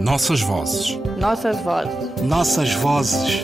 Nossas vozes. Nossas vozes. Nossas vozes.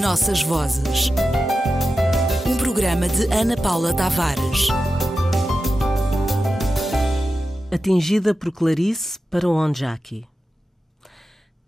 Nossas vozes. Um programa de Ana Paula Tavares. Atingida por Clarice para onde Jackie.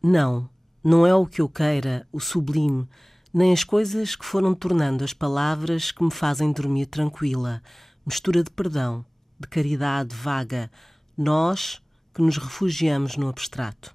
Não, não é o que eu queira, o sublime, nem as coisas que foram tornando as palavras que me fazem dormir tranquila, mistura de perdão, de caridade vaga, nós que nos refugiamos no abstrato.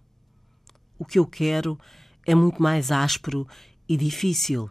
O que eu quero é muito mais áspero e difícil.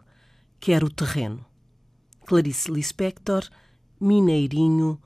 Quero o terreno. Clarice Lispector, Mineirinho,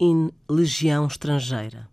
in Legião Estrangeira.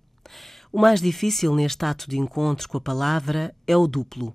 O mais difícil neste ato de encontro com a palavra é o duplo.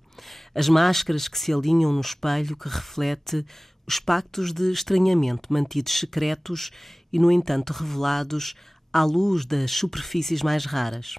As máscaras que se alinham no espelho que reflete os pactos de estranhamento mantidos secretos e, no entanto, revelados à luz das superfícies mais raras.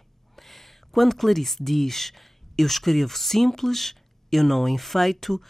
Quando Clarice diz eu escrevo simples, eu não enfeito,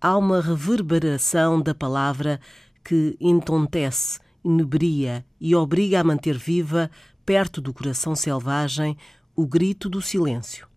há uma reverberação da palavra que entontece, inebria e obriga a manter viva, perto do coração selvagem, o grito do silêncio.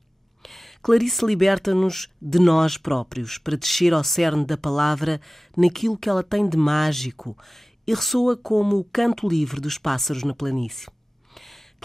Clarice liberta-nos de nós próprios para descer ao cerne da palavra naquilo que ela tem de mágico e ressoa como o canto livre dos pássaros na planície.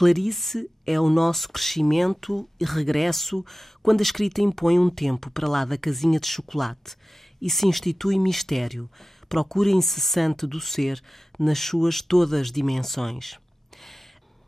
Clarice é o nosso crescimento e regresso quando a escrita impõe um tempo para lá da casinha de chocolate e se institui mistério, procura incessante do ser nas suas todas dimensões.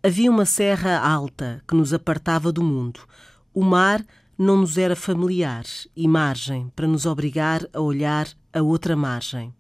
Havia uma serra alta que nos apartava do mundo. O mar não nos era familiar e margem para nos obrigar a olhar a outra margem.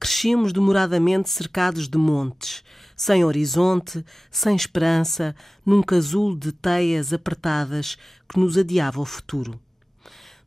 Crescíamos demoradamente cercados de montes, sem horizonte, sem esperança, num casulo de teias apertadas que nos adiava o futuro.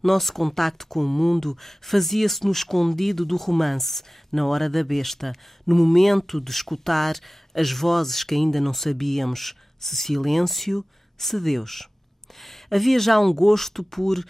Nosso contacto com o mundo fazia-se no escondido do romance, na hora da besta, no momento de escutar as vozes que ainda não sabíamos, se silêncio, se Deus. Havia já um gosto por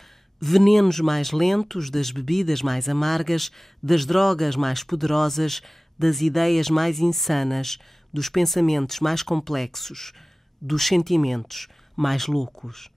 venenos mais lentos, das bebidas mais amargas, das drogas mais poderosas, das ideias mais insanas, dos pensamentos mais complexos, dos sentimentos mais loucos.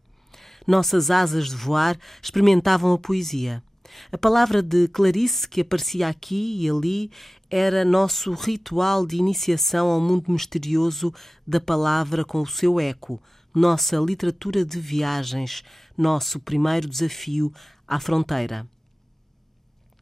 Nossas asas de voar experimentavam a poesia. A palavra de Clarice que aparecia aqui e ali era nosso ritual de iniciação ao mundo misterioso da palavra com o seu eco, nossa literatura de viagens, nosso primeiro desafio à fronteira.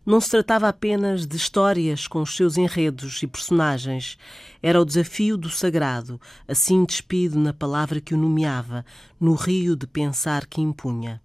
Não se tratava apenas de histórias com os seus enredos e personagens. Era o desafio do sagrado, assim despido na palavra que o nomeava, no rio de pensar que impunha.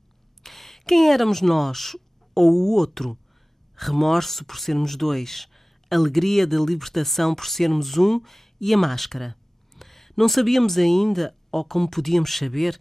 Quem éramos nós ou o outro? Remorso por sermos dois, alegria da libertação por sermos um e a máscara. Não sabíamos ainda ou como podíamos saber,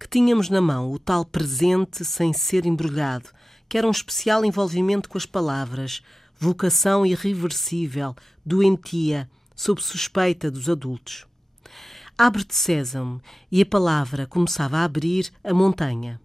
que tínhamos na mão o tal presente sem ser embrulhado, que era um especial envolvimento com as palavras, vocação irreversível, doentia, sob suspeita dos adultos. Abre-te sésamo, e a palavra começava a abrir a montanha.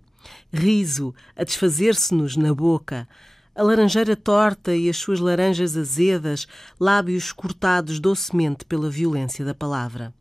Riso a desfazer-se-nos na boca, a laranjeira torta e as suas laranjas azedas, lábios cortados docemente pela violência da palavra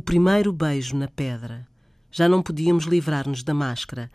o primeiro beijo na pedra. Já não podíamos livrar-nos da máscara.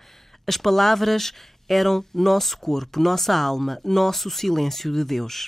As palavras eram nosso corpo, nossa alma, nosso silêncio de Deus.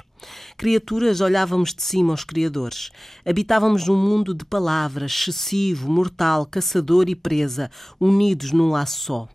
Criaturas olhávamos de cima aos Criadores. Habitávamos num mundo de palavras, excessivo, mortal, caçador e presa, unidos num laço só.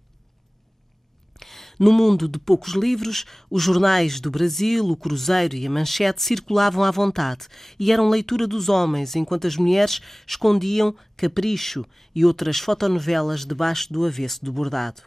No mundo de poucos livros, os jornais do Brasil, o Cruzeiro e a Manchete circulavam à vontade e eram leitura dos homens, enquanto as mulheres escondiam Capricho e outras fotonovelas debaixo do avesso do bordado.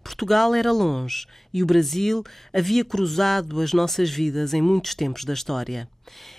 Portugal era longe e o Brasil havia cruzado as nossas vidas em muitos tempos da história.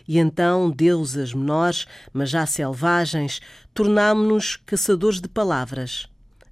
E então, deusas menores, mas já selvagens, tornámo-nos caçadores de palavras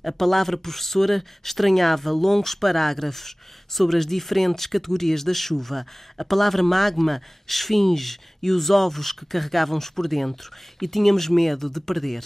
a palavra professora estranhava longos parágrafos sobre as diferentes categorias da chuva, a palavra magma, esfinge e os ovos que carregávamos por dentro, e tínhamos medo de perder.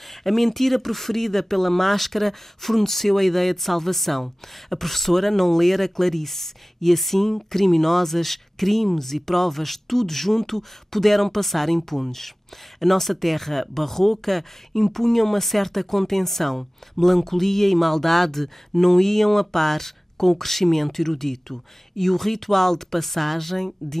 A mentira proferida pela máscara forneceu a ideia de salvação. A professora não lera Clarice, e assim criminosas, crimes e provas, tudo junto, puderam passar impunes. A nossa terra barroca impunha uma certa contenção. Melancolia e maldade não iam a par com o crescimento erudito e o ritual de passagem de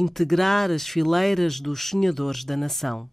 integrar as fileiras dos sonhadores da nação.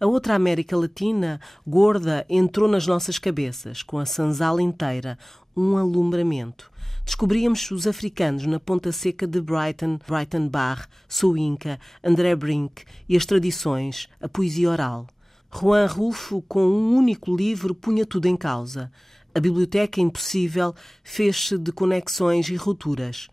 A outra América Latina, gorda, entrou nas nossas cabeças, com a sanzala inteira, um alumbramento. Descobríamos os africanos na ponta seca de Brighton, Brighton Bar, Suinca, André Brink e as tradições, a poesia oral. Juan Rulfo, com um único livro, punha tudo em causa. A biblioteca impossível fez-se de conexões e rupturas.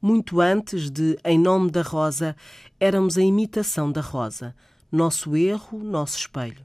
Muito antes de Em Nome da Rosa, éramos a imitação da rosa. Nosso erro, nosso espelho.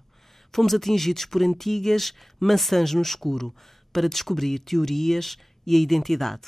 Fomos atingidos por antigas maçãs no escuro para descobrir teorias e a identidade.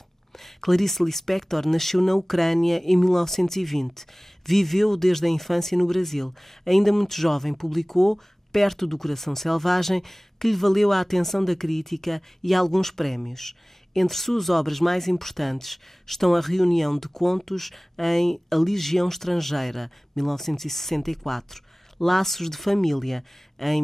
Clarice Lispector nasceu na Ucrânia em 1920. Viveu desde a infância no Brasil. Ainda muito jovem, publicou Perto do Coração Selvagem, que lhe valeu a atenção da crítica e alguns prémios. Entre suas obras mais importantes estão a reunião de contos em A Legião Estrangeira, 1964, Laços de Família, em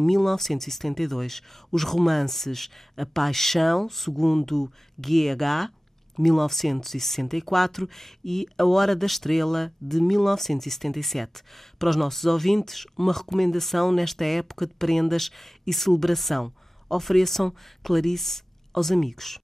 1972, os romances A Paixão, segundo GH, 1964 e A Hora da Estrela, de 1977. Para os nossos ouvintes, uma recomendação nesta época de prendas e celebração. Ofereçam Clarice aos amigos.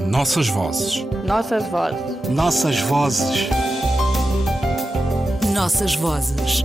Nossas vozes. Nossas vozes. Nossas vozes. Nossas vozes.